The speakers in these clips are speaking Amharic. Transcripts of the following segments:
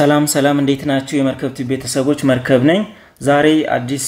ሰላም ሰላም፣ እንዴት ናችሁ? የመርከብ Tube ቤተሰቦች መርከብ ነኝ። ዛሬ አዲስ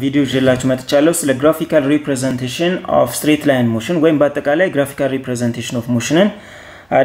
ቪዲዮ ይዤላችሁ መጥቻለሁ ስለ graphical representation of straight line motion ወይም በአጠቃላይ graphical representation of motion ን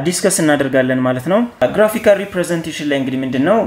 discuss እናደርጋለን ማለት ነው። graphical representation ላይ እንግዲህ ምንድን ነው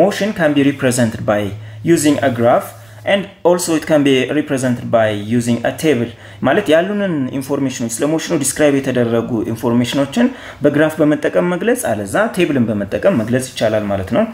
motion can be represented by using a graph and also it can be represented by using a table ማለት ያሉንን information ኖች ስለ motion ኑ describe የተደረጉ information ኖችን በ graph በመጠቀም መግለጽ አለዛ table ን በመጠቀም መግለጽ ይቻላል ማለት ነው።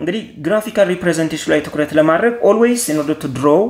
እንግዲህ graphical representation ላይ ትኩረት ለማድረግ always in order to draw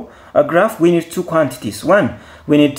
graph we need two quantities one we need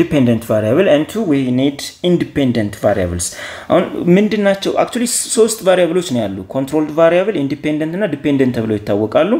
dependent variable and two we need independent variables። አሁን ምንድን ናቸው? actually ሶስት variable ኦች ነው ያሉ፣ controlled variable፣ independent እና dependent ተብለው ይታወቃሉ።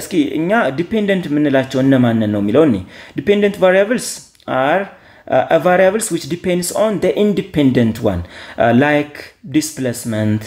እስኪ እኛ dependent የምንላቸው እነማንን ነው የሚለው እኔ dependent variables are uh, variables which depends on the independent one uh, like displacement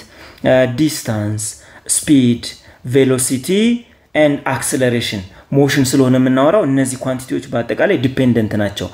uh, distance speed velocity and acceleration motion ስለሆነ የምናወራው እነዚህ quantity ዎች በአጠቃላይ dependent ናቸው።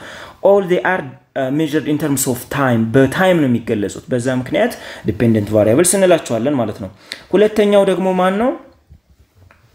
all they are measured in terms of time በ time ነው የሚገለጹት። በዛ ምክንያት dependent variables እንላቸዋለን ማለት ነው። ሁለተኛው ደግሞ ማን ነው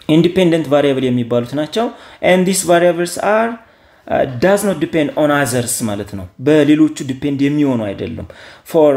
independent variable የሚባሉት ናቸው። And these variables are does not depend on others ማለት ነው። በሌሎቹ depend የሚሆኑ አይደሉም። for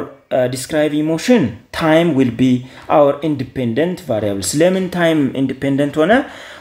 describe motion time will be our independent variables ለምን time independent ሆነ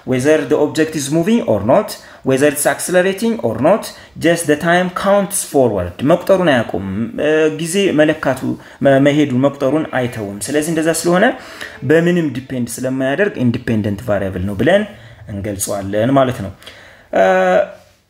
whether the object is moving or not whether it's accelerating or not just the time counts forward መቁጠሩን አያውቁም። ጊዜ መለካቱ መሄዱ መቁጠሩን አይተውም። ስለዚህ እንደዛ ስለሆነ በምንም depend ስለማያደርግ independent variable ነው ብለን እንገልጸዋለን ማለት ነው።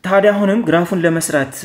ታዲያ አሁንም graph ኡን ለመስራት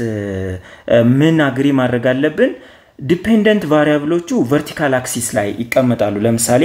ምን አግሪ ማድረግ አለብን dependent variable ኦቹ vertical axis ላይ ይቀመጣሉ። ለምሳሌ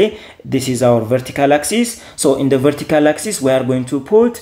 this is our vertical axis so in vertical axis we are going to put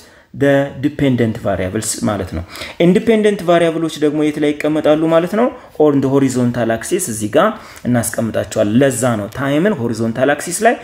dependent variables ማለት ነው። independent variable ኦች ደግሞ የት ላይ ይቀመጣሉ ማለት ነው? or እንደ horizontal axis እዚህ ጋር እናስቀምጣቸዋል ለዛ ነው time ን horizontal axis ላይ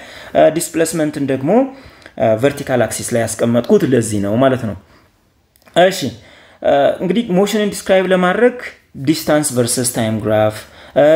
displacement ን ደግሞ vertical axis ላይ ያስቀመጥኩት ለዚህ ነው ማለት ነው። እሺ እንግዲህ motion ን describe ለማድረግ distance versus time graph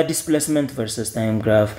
displacement versus time graph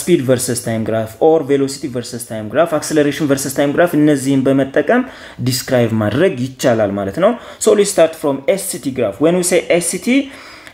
speed versus time graph or velocity versus time graph acceleration versus time graph እነዚህን በመጠቀም describe ማድረግ ይቻላል ማለት ነው. so let start from S-t graph when we say S-t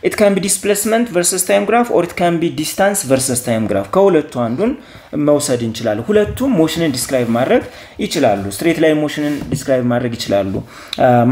it can be displacement versus time graph or it can be distance versus time graph ከሁለቱ አንዱን መውሰድ እንችላለን። ሁለቱም motion ን describe ማድረግ ይችላሉ። straight line motion ን describe ማድረግ ይችላሉ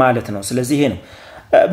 ማለት ነው። ስለዚህ ይሄ ነው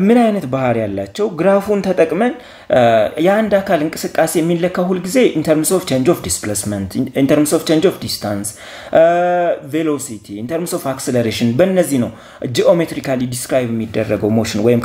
ምን አይነት ባህሪ ያላቸው? graph ኡን ተጠቅመን የአንድ አካል እንቅስቃሴ የሚለካ ሁልጊዜ in terms of change of displacement in terms of change of distance velocity in terms of acceleration በእነዚህ ነው geometrically describe የሚደረገው motion ወይም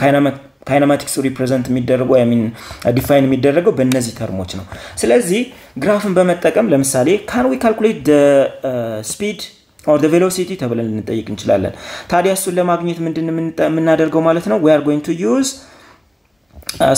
kinematics represent የሚደረገው mean define የሚደረገው በእነዚህ term ኦች ነው። ስለዚህ graph ን በመጠቀም ለምሳሌ can we calculate speed or velocity ተብለን ልንጠይቅ እንችላለን። ታዲያ እሱን ለማግኘት ምንድን የምናደርገው ማለት ነው? we are going to use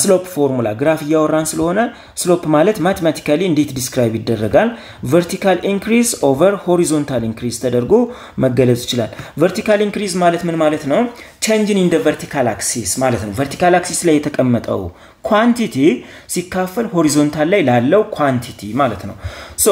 slope formula graph እያወራን ስለሆነ slope ማለት mathematically እንዴት describe ይደረጋል? vertical increase over horizontal increase ተደርጎ መገለጽ ይችላል። vertical increase ማለት ምን ማለት ነው? change ን in vertical axis ማለት ነው። vertical axis ላይ የተቀመጠው quantity ሲካፈል horizontal ላይ ላለው quantity ማለት ነው። so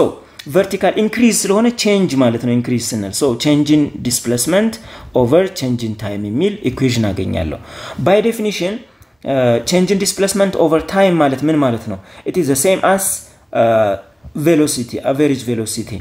vertical increase ስለሆነ change ማለት ነው increase ስንል. so change in displacement over change in time የሚል equation አገኛለሁ። by definition change in displacement over time ማለት ምን ማለት ነው? it is same as velocity average velocity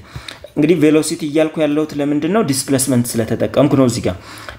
እንግዲህ velocity እያልኩ ያለሁት ለምንድን ነው? displacement ስለተጠቀምኩ ነው እዚጋ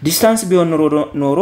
distance ቢሆን ኖሮ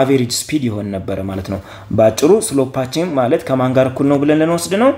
average speed ይሆን ነበረ ማለት ነው። በአጭሩ slope ኣችን ማለት ከማን ጋር እኩል ነው ብለን ልንወስድ ነው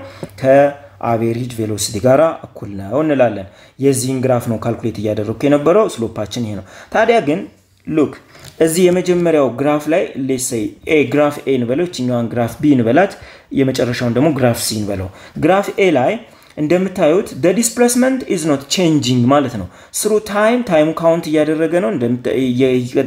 average velocity ጋር እኩል ነው እንላለን። የዚህን graph ነው calculate እያደረግኩ የነበረው። slope ኣችን ይሄ ነው። ታዲያ ግን look እዚህ የመጀመሪያው graph ላይ let's say A graph A እንበለው ችኛዋን graph B እንበላት የመጨረሻውን ደግሞ graph C እንበለው። graph A ላይ እንደምታዩት the displacement is not changing ማለት ነው። through time time ኡ count እያደረገ ነው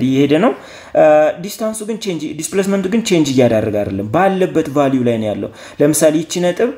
እየሄደ ነው። distance ኡ ግን displacement ኡ ግን change እያደረገ አይደለም። ባለበት value ላይ ነው ያለው። ለምሳሌ ይቺ ነጥብ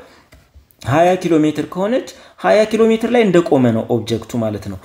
20 ኪሎ ሜትር ከሆነች 20 ኪሎ ሜትር ላይ እንደቆመ ነው object ኡ ማለት ነው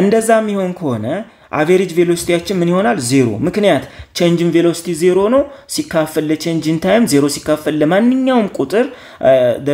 እንደዛ የሚሆን ከሆነ average velocity ያችን ምን ይሆናል? ዜሮ። ምክንያት change in velocity ዜሮ ነው ሲካፈል ለ change in time ዜሮ ሲካፈል ለማንኛውም ቁጥር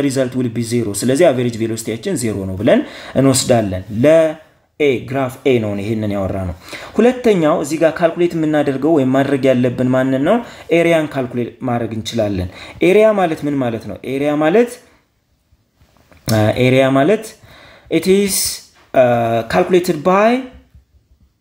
result will be zero። ስለዚህ average velocity ያችን ዜሮ ነው ብለን እንወስዳለን። ለ A graph A ነው ይሄንን ያወራ ነው። ሁለተኛው እዚህ ጋር calculate የምናደርገው ወይም ማድረግ ያለብን ማንን ነው? area ን calculate ማድረግ እንችላለን። area ማለት ምን ማለት ነው? area ማለት area ማለት it calculated by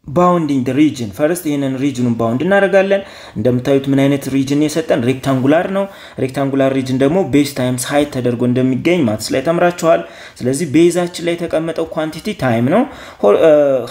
bounding region first ይህንን region ኡን bound እናደርጋለን። እንደምታዩት ምን አይነት region የሰጠን rectangular ነው። rectangular region ደግሞ base times height ተደርጎ እንደሚገኝ maths ላይ ተምራችኋል። ስለዚህ base ኣችን ላይ የተቀመጠው quantity time ነው።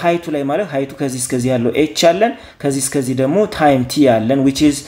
height ኡ ላይ ማለት height ኡ ከዚህ እስከዚህ ያለው ኤች ያለን ከዚህ እስከዚህ ደግሞ time t ያለን which is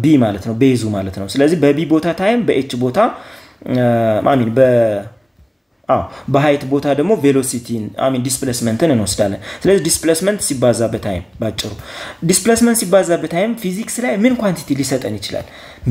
b ማለት ነው፣ base ኡ ማለት ነው። ስለዚህ በ b ቦታ time፣ በኤች ቦታ I mean በ አዎ በ height ቦታ ደግሞ velocity ን I mean displacement ን እንወስዳለን። ስለዚህ displacement ሲባዛ በ time ባጭሩ displacement ሲባዛ በ time ፊዚክስ ላይ ምን quantity ሊሰጠን ይችላል?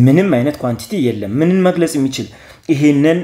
ምንም አይነት quantity የለም። ምንን መግለጽ የሚችል ይሄንን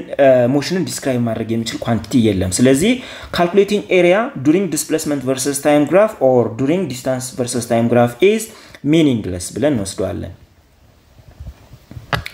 motion ን describe ማድረግ የሚችል quantity የለም። ስለዚህ calculating area during displacement versus time graph or during distance versus time graph is meaningless ብለን እንወስደዋለን።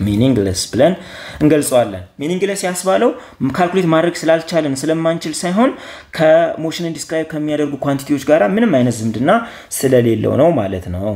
meaningless ብለን እንገልጸዋለን። meaningless ያስባለው calculate ማድረግ ስላልቻለን ስለማንችል ሳይሆን ከ motion ን describe ከሚያደርጉ quantity ዎች ጋር ምንም አይነት ዝምድና ስለሌለው ነው ማለት ነው።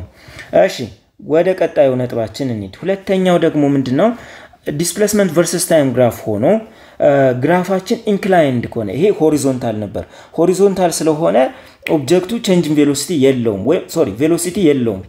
እሺ ወደ ቀጣዩ ነጥባችን እንሂድ። ሁለተኛው ደግሞ ምንድን ነው? displacement versus time graph ሆኖ graph ኣችን inclined ከሆነ ይሄ horizontal ነበር። horizontal ስለሆነ object ኡ change in velocity የለውም፣ sorry velocity የለውም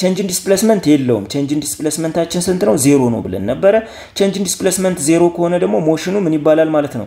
change in displacement የለውም። change in displacement ኣችን ስንት ነው? ዜሮ ነው ብለን ነበረ። change in displacement zero ከሆነ ደግሞ motion ኡ ምን ይባላል ማለት ነው?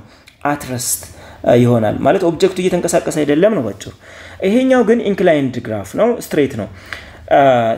at rest ይሆናል ማለት object ኡ እየተንቀሳቀሰ አይደለም ነው ባጭሩ። ይሄኛው ግን inclined graph ነው፣ straight ነው።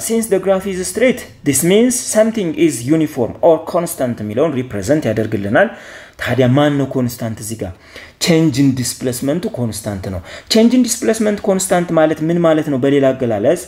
Since the graph is straight this means something is uniform or constant የሚለውን represent ያደርግልናል። ታዲያ ማን ነው constant? እዚህ ጋር change in displacement ኡ constant ነው። change in displacement constant ማለት ምን ማለት ነው? በሌላ አገላለጽ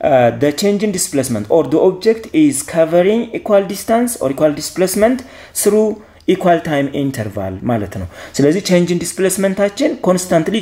Uh, the change in displacement or the object is covering equal distance or equal displacement through equal time interval ማለት ነው። ስለዚህ change in displacement ኣችን constantly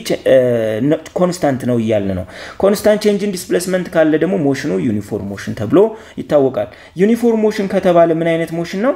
constant ነው እያልን ነው። constant change in displacement ካለ ደግሞ motion ኡ uniform motion ተብሎ ይታወቃል። uniform motion ከተባለ ምን አይነት motion ነው?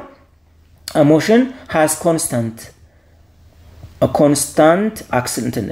motion has constant constant አክስንትን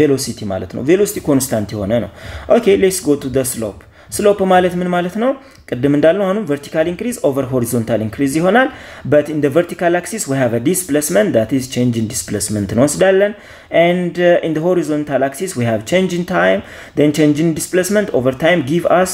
velocity ማለት ነው። velocity constant የሆነ ነው። Okay let's go to the slope slope ማለት ምን ማለት ነው? ቅድም እንዳልነው አሁንም vertical increase over horizontal increase ይሆናል። But in vertical axis we have displacement that is change in displacement እንወስዳለን። And in horizontal axis we have change in time and change in displacement over time give us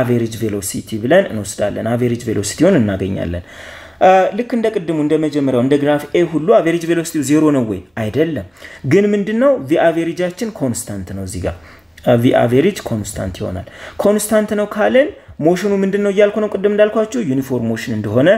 average velocity ብለን እንወስዳለን። average velocity ውን እናገኛለን። ልክ እንደ ቅድሙ እንደ መጀመሪያው እንደ graph A ሁሉ average velocity ው zero ነው ወይ? አይደለም። ግን ምንድነው V average ኣችን constant ነው እዚህ ጋር V average constant ይሆናል። constant ነው ካልን motion ኡ ምንድን ነው እያልኩ ነው ቅድም እንዳልኳችሁ uniform motion እንደሆነ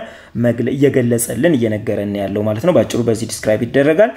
እየገለጸልን እየነገረን ያለው ማለት ነው። በአጭሩ በዚህ describe ይደረጋል።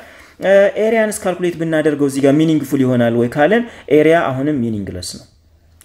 area ንስ calculate ብናደርገው እዚህ ጋር meaningful ይሆናል ወይ ካልን area አሁንም meaningless ነው።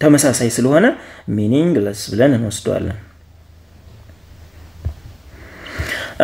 ተመሳሳይ ስለሆነ meaningless ብለን እንወስደዋለን።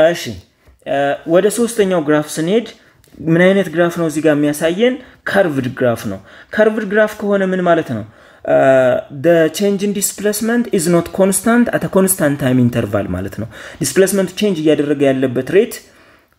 እሺ ወደ ሶስተኛው graph ስንሄድ ምን አይነት graph ነው እዚህ ጋር የሚያሳየን? Curved graph ነው። Curved graph ከሆነ ምን ማለት ነው? change in displacement is not constant at constant time interval ማለት ነው። displacement ኡ change እያደረገ ያለበት rate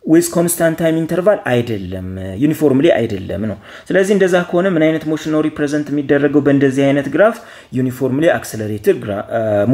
with constant time interval አይደለም፣ uniformly አይደለም ነው። ስለዚህ እንደዛ ከሆነ ምን አይነት motion ነው represent የሚደረገው በእንደዚህ አይነት graph? Uniformly accelerated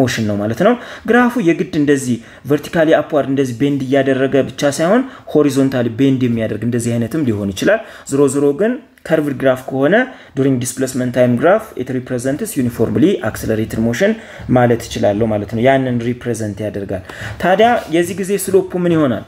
motion ነው ማለት ነው። graph ኡ የግድ እንደዚህ vertically upward እንደዚህ bend እያደረገ ብቻ ሳይሆን horizontally bend የሚያደርግ እንደዚህ አይነትም ሊሆን ይችላል። ዞሮ ዞሮ ግን curved graph ከሆነ during displacement time graph it represents uniformly accelerated motion ማለት ይችላለሁ ማለት ነው። ያንን represent ያደርጋል። ታዲያ የዚህ ጊዜ slope ኡ ምን ይሆናል?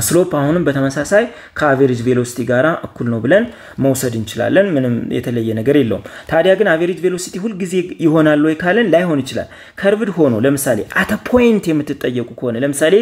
Slope አሁንም በተመሳሳይ ከ average velocity ጋር እኩል ነው ብለን መውሰድ እንችላለን። ምንም የተለየ ነገር የለውም። ታዲያ ግን average velocity ሁልጊዜ ይሆናል ወይ ካለን ላይሆን ይችላል። Curved ሆኖ ለምሳሌ at a point የምትጠየቁ ከሆነ ለምሳሌ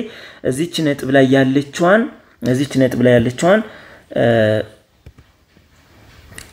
እዚች ነጥብ ላይ ያለችዋን እዚች ነጥብ ላይ ያለችዋን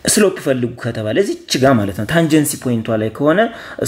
slope ፈልጉ ከተባለ እዚች ጋ ማለት ነው። Tangency point ኧ ላይ ከሆነ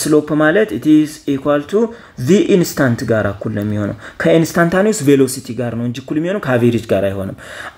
slope ማለት it's equal to V instant ጋር እኩል ነው የሚሆነው። ከ instantaneous velocity ጋር ነው እንጂ እኩል የሚሆነው ከ average ጋር አይሆንም።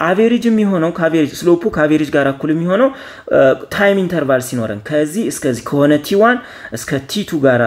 Average የሚሆነው slope ኡ ከ average ጋር እኩል የሚሆነው time interval ሲኖረን ከዚህ እስከዚህ ከሆነ T one እስከ T two ጋር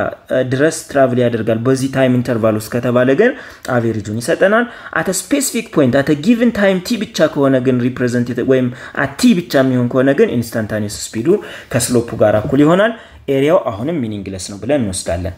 ድረስ travel ያደርጋል። በዚህ time interval ውስጥ ከተባለ ግን average ኡን ይሰጠናል። At a specific point at a given time T ብቻ ከሆነ ግን represent ወይም T ብቻ የሚሆን ከሆነ ግን instantaneous speed ኡ ከ slope ኡ ጋር እኩል ይሆናል። area ው አሁንም meaningless ነው ብለን እንወስዳለን።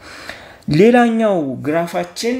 ሌላኛው graph ኣችን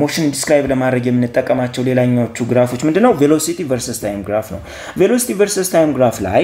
motion describe ለማድረግ የምንጠቀማቸው ሌላኛዎቹ graph ኦች ምንድነው? Velocity versus time graph ነው። Velocity versus time graph ላይ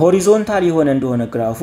horizontal የሆነ እንደሆነ graph ኡ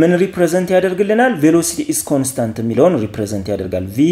ምን represent ያደርግልናል? Velocity is constant የሚለውን represent ያደርጋል። V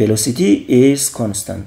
velocity is constant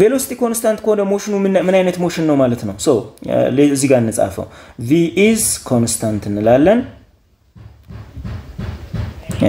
velocity constant ከሆነ motion ኡ ምን አይነት motion ነው ማለት ነው? So እዚህ ጋር እንጻፈው። V is constant እንላለን።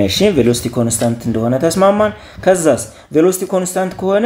እሺ velocity constant እንደሆነ ተስማማን። ከዛስ velocity constant ከሆነ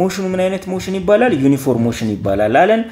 motion ኡ ምን አይነት motion ይባላል? Uniform motion ይባላል አለን።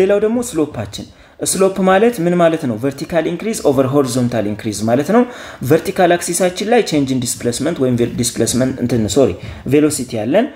ሌላው ደግሞ slope ኣችን። Slope ማለት ምን ማለት ነው? Vertical increase over horizontal increase ማለት ነው። Vertical axis ኣችን ላይ change in displacement ወይም displacement እንትን sorry velocity ያለን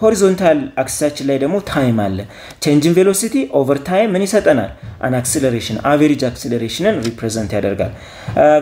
Horizontal axis ኣችን ላይ ደግሞ time አለ። Change in velocity over time ምን ይሰጠናል? an acceleration average acceleration ን represent ያደርጋል።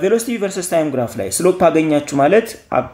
Velocity versus time graph ላይ slope አገኛችሁ ማለት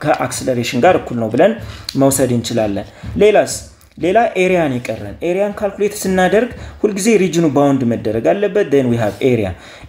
ከ acceleration ጋር እኩል ነው ብለን መውሰድ እንችላለን። ሌላስ ሌላ area ን የቀረን። Area ን calculate ስናደርግ ሁልጊዜ region ኡ bound መደረግ አለበት። And we have area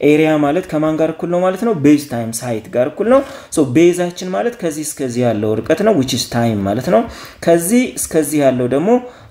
area ማለት ከማን ጋር እኩል ነው ማለት ነው? Base times height ጋር እኩል ነው። So base ኣችን ማለት ከዚህ እስከዚህ ያለው ርቀት ነው which is time ማለት ነው። ከዚህ እስከዚህ ያለው ደግሞ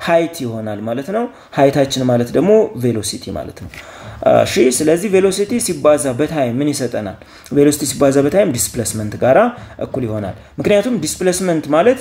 height ይሆናል ማለት ነው። height ኣችን ማለት ደግሞ velocity ማለት ነው። እሺ ስለዚህ velocity ሲባዛ በ time ምን ይሰጠናል? velocity ሲባዛ በ time displacement ጋራ እኩል ይሆናል። ምክንያቱም displacement ማለት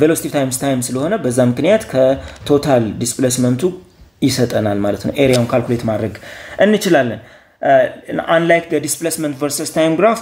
velocity times time ስለሆነ በዛ ምክንያት ከ total displacement ኡ ይሰጠናል ማለት ነው area ውን calculate ማድረግ እንችላለን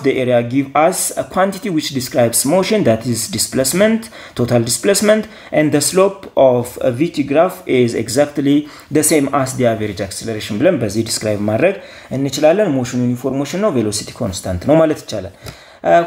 the area give us a quantity which describes motion, that is displacement, total displacement, and the slope of a VT graph is exactly the same as the average acceleration ብለን በዚህ ዲስክራይብ ማድረግ እንችላለን። ሞሽን ዩኒፎርም ሞሽን ነው፣ ቬሎሲቲ ኮንስታንት ነው ማለት ይቻላል።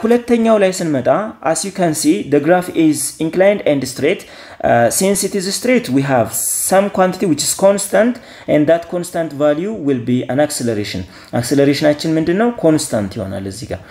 ሁለተኛው ላይ ስንመጣ as you can see the graph is inclined and straight. Uh, since it is straight we have some quantity which is constant and that constant value will be an acceleration. Acceleration ምንድን ነው constant ይሆናል እዚህ ጋር.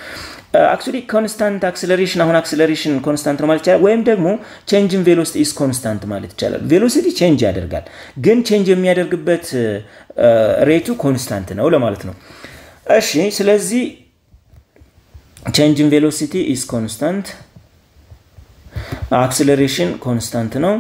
actually constant acceleration አሁን acceleration constant ነው ማለት ይቻላል? ወይም ደግሞ change in velocity is constant ማለት ይቻላል። velocity change ያደርጋል። ግን change የሚያደርግበት rate ኡ constant ነው ለማለት ነው። እሺ ስለዚህ change in velocity is constant. Acceleration constant ነው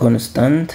constant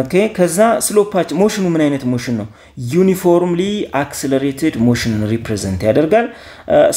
okay ከዛ slope ኣችን motion ኡ ምን አይነት motion ነው? uniformly accelerated motion ን represent ያደርጋል።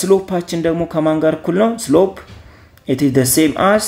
slope ኣችን ደግሞ ከማን ጋር እኩል ነው? slope it is same as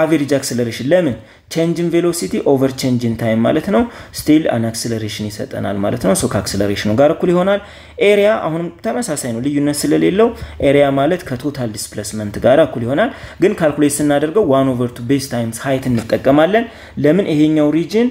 average acceleration ለምን? change in velocity over change in time ማለት ነው። still an acceleration ይሰጠናል ማለት ነው። so ከ acceleration ኡ ጋር እኩል ይሆናል። area አሁንም ተመሳሳይ ነው ልዩነት ስለሌለው area ማለት ከ total displacement ጋር እኩል ይሆናል። ግን calculate ስናደርገው one over two base times height እንጠቀማለን። ለምን? ይሄኛው region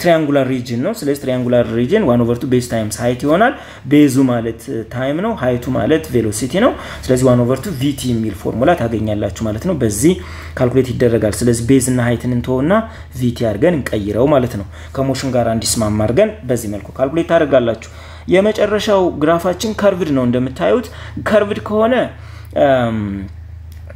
triangular region ነው። ስለዚህ triangular region one over two base times height ይሆናል። base ኡ ማለት time ነው። height ኡ ማለት velocity ነው። ስለዚህ one over two vt የሚል ፎርሙላ ታገኛላችሁ ማለት ነው። በዚህ calculate ይደረጋል። ስለዚህ base እና height ን እንተውና vt አድርገን እንቀይረው ማለት ነው። ከ motion ጋር እንዲስማማ አድርገን በዚህ መልኩ calculate ታደርጋላችሁ። የመጨረሻው graph ኣችን curved ነው። እንደምታዩት curved ከሆነ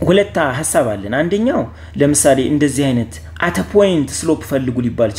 ሁለት ሀሳብ አለን። አንደኛው ለምሳሌ እንደዚህ አይነት at a point slope ፈልጉ ሊባል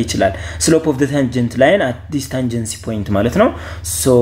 ይችላል። slope of tangent line at this tangency point ማለት ነው። so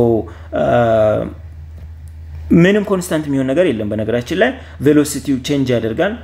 ምንም constant የሚሆን ነገር የለም በነገራችን ላይ። velocity ው change ያደርጋል።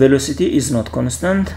velocity is not constant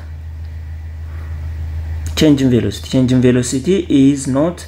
change in velocity change in velocity is not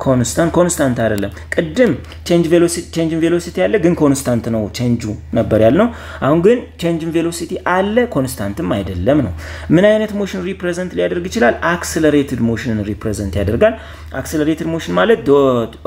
constant constant አይደለም። ቅድም change in velocity አለ ግን constant ነው change ኡ ነበር ያልነው። አሁን ግን change in velocity አለ constant ም አይደለም ነው። ምን አይነት motion represent ሊያደርግ ይችላል? accelerated motion ን represent ያደርጋል። accelerated motion ማለት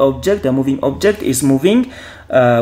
object moving object is moving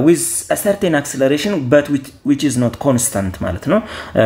with certain acceleration but which is not constant ማለት ነው።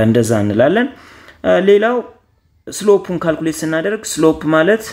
እንደዛ እንላለን። ሌላው slope ኡን calculate ስናደርግ slope ማለት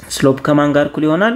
slope ከማን ጋር እኩል ይሆናል?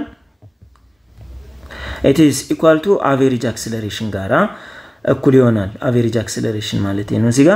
it's equal to average acceleration ጋራ እኩል ይሆናል። average acceleration ማለት ነው እዚህ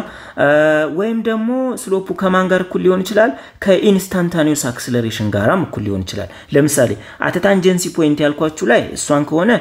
ወይም ደግሞ slope ኡ ከማን ጋር እኩል ሊሆን ይችላል? ከ instantaneous acceleration ጋራም እኩል ሊሆን ይችላል። ለምሳሌ at a tangency point ያልኳችሁ ላይ እሷን ከሆነ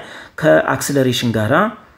ከ acceleration ጋራ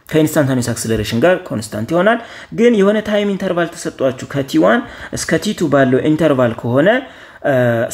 ከ instantaneous acceleration ጋር constant ይሆናል። ግን የሆነ time interval ተሰጧችሁ ከ t1 እስከ t2 ባለው interval ከሆነ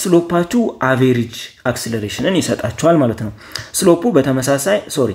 slope ኣችሁ average acceleration ን ይሰጣችኋል ማለት ነው። slope ኡ በተመሳሳይ sorry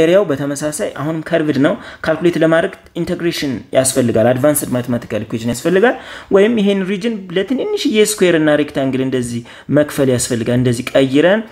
area ው በተመሳሳይ አሁንም curved ነው። calculate ለማድረግ integration ያስፈልጋል። advanced mathematical equation ያስፈልጋል። ወይም ይሄን region ለትንንሽዬ square እና rectangle እንደዚህ መክፈል ያስፈልጋል። እንደዚህ ቀይረን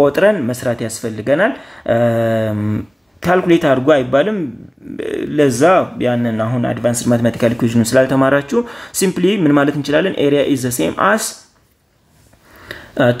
ቆጥረን መስራት ያስፈልገናል። calculate አድርጎ አይባልም። ለዛ ያንን አሁን advanced mathematical equation ኡ ስላልተማራችሁ simply ምን ማለት እንችላለን? area is the same as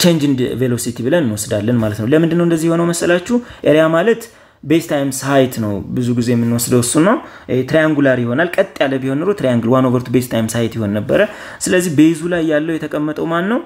change in velocity ብለን እንወስዳለን ማለት ነው። ለምንድን ነው እንደዚህ የሆነው መሰላችሁ? area ማለት base times height ነው። ብዙ ጊዜ የምንወስደው እሱ ነው። triangular ይሆናል። ቀጥ ያለ ቢሆን ኖሮ triangle one over base times height ይሆን ነበረ። ስለዚህ base ኡ ላይ ያለው የተቀመጠው ማን ነው?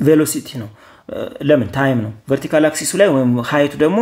velocity ነው። ለምን time ነው። vertical axis ኡ ላይ ወይም height ኡ ደግሞ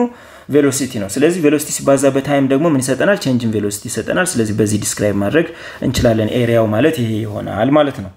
velocity ነው። ስለዚህ velocity ሲባዛ በ time ደግሞ ምን ይሰጠናል? change in velocity ይሰጠናል። ስለዚህ በዚህ describe ማድረግ እንችላለን። area ው ማለት ይሄ ይሆናል ማለት ነው።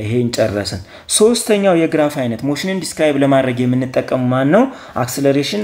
ይሄን ጨረስን። ሶስተኛው የ graph አይነት motion ን describe ለማድረግ የምንጠቀሙ ማን ነው? acceleration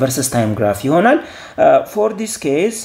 versus time graph ይሆናል። for this case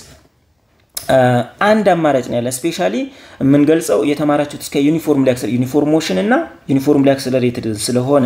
አንድ አማራጭ ነው ያለ። specially የምንገልጸው የተማራችሁት እስከ uniform uniform motion እና uniformly accelerated ስለሆነ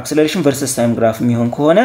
acceleration versus time graph የሚሆን ከሆነ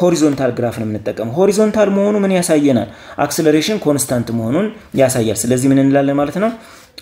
horizontal graph ነው የምንጠቀመው። horizontal መሆኑ ምን ያሳየናል? acceleration constant መሆኑን ያሳያል። ስለዚህ ምን እንላለን ማለት ነው?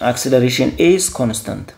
acceleration is constant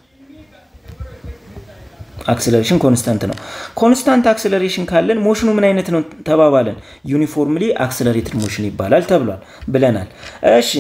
acceleration constant ነው። constant acceleration ካለን motion ኡ ምን አይነት ነው ተባባለን? uniformly accelerated motion ይባላል ተብሏል ብለናል። እሺ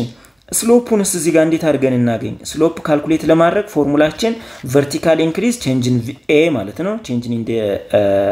slope ኡንስ እዚህ ጋር እንዴት አድርገን እናገኝ? slope calculate ለማድረግ ፎርሙላችን vertical increase change in a ማለት ነው change in in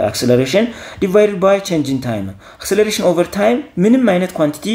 acceleration divided by change in time ነው። acceleration over time ምንም አይነት quantity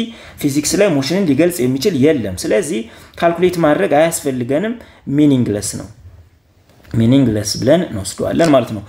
ፊዚክስ ላይ motion ን ሊገልጽ የሚችል የለም። ስለዚህ calculate ማድረግ አያስፈልገንም፣ meaningless ነው meaningless ብለን እንወስደዋለን ማለት ነው።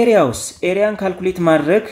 area ውስ area ን calculate ማድረግ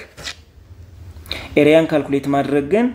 area ን calculate ማድረግ ግን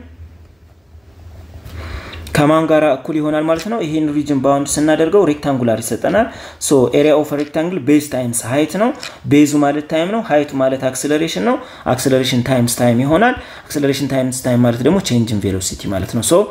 ከማን ጋር እኩል ይሆናል ማለት ነው። ይህን region bound ስናደርገው rectangular ይሰጠናል። so area of rectangle base times height ነው። base ኡ ማለት time ነው። height ኡ ማለት acceleration ነው። acceleration times time ይሆናል። acceleration times time ማለት ደግሞ change in velocity ማለት ነው። so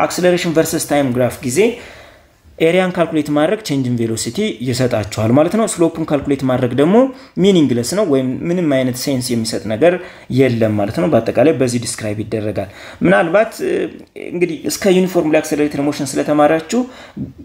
acceleration versus time graph ጊዜ area ን calculate ማድረግ change in velocity ይሰጣችኋል ማለት ነው። slope ኡን calculate ማድረግ ደግሞ meaningless ነው ወይም ምንም አይነት sense የሚሰጥ ነገር የለም ማለት ነው። በአጠቃላይ በዚህ describe ይደረጋል። ምናልባት እንግዲህ እስከ uniformly accelerated motion ስለተማራችሁ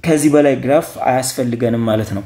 ከዚህ በላይ graph አያስፈልገንም ማለት ነው።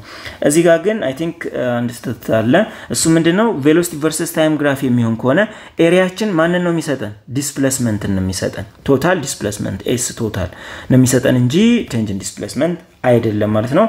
እዚህ ጋር ግን I think አንድ ስህተት አለ። እሱ ምንድን ነው? velocity versus time graph የሚሆን ከሆነ area ኣችን ማንን ነው የሚሰጠን? displacement ን ነው የሚሰጠን። Total displacement S total ነው የሚሰጠን እንጂ change in displacement አይደለም ማለት ነው።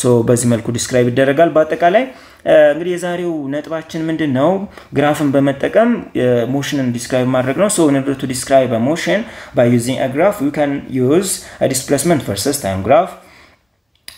So በዚህ መልኩ describe ይደረጋል። በአጠቃላይ እንግዲህ የዛሬው ነጥባችን ምንድን ነው? graph ን በመጠቀም motion ን describe ማድረግ ነው። So order to describe motion by using a graph we can use displacement versus time graph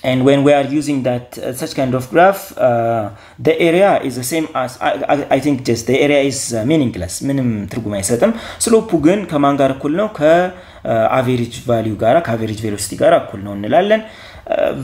and when we are using that uh, such kind of graph uh, the area is the same as I, I, I think just the area is uh, meaningless ምንም ትርጉም አይሰጥም slope ኡ ግን ከማን ጋር እኩል ነው ከ average value ጋር ከ average velocity ጋር እኩል ነው እንላለን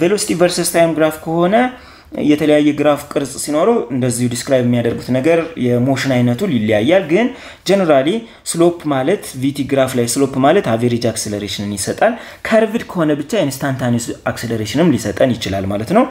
velocity versus time graph ከሆነ የተለያየ graph ቅርጽ ሲኖረው እንደዚሁ describe የሚያደርጉት ነገር የ motion አይነቱ ሊለያያል። ግን generally slope ማለት VT graph ላይ slope ማለት average acceleration ን ይሰጣል። curved ከሆነ ብቻ instantaneous acceleration ም ሊሰጠን ይችላል ማለት ነው።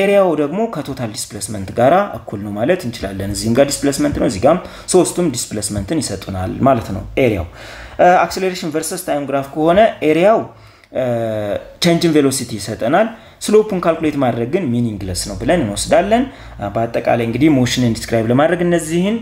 area ው ደግሞ ከ total displacement ጋራ እኩል ነው ማለት እንችላለን። እዚህም ጋር displacement ነው፣ እዚህ ጋም ሶስቱም displacement ን ይሰጡናል ማለት ነው። area ው acceleration versus time graph ከሆነ area ው change in velocity ይሰጠናል። slope ኡን calculate ማድረግ ግን meaningless ነው ብለን እንወስዳለን። በአጠቃላይ እንግዲህ motion ን describe ለማድረግ እነዚህን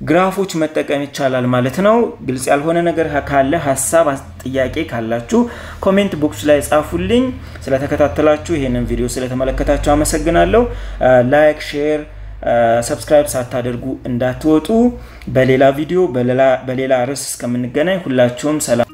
ግራፎች መጠቀም ይቻላል ማለት ነው። ግልጽ ያልሆነ ነገር ካለ ሀሳብ፣ ጥያቄ ካላችሁ comment box ላይ ጻፉልኝ። ስለተከታተላችሁ ይህንን ቪዲዮ ስለተመለከታችሁ አመሰግናለሁ። like፣ share፣ subscribe ሳታደርጉ እንዳትወጡ። በሌላ ቪዲዮ በሌላ ርዕስ እስከምንገናኝ ሁላችሁም ሰላም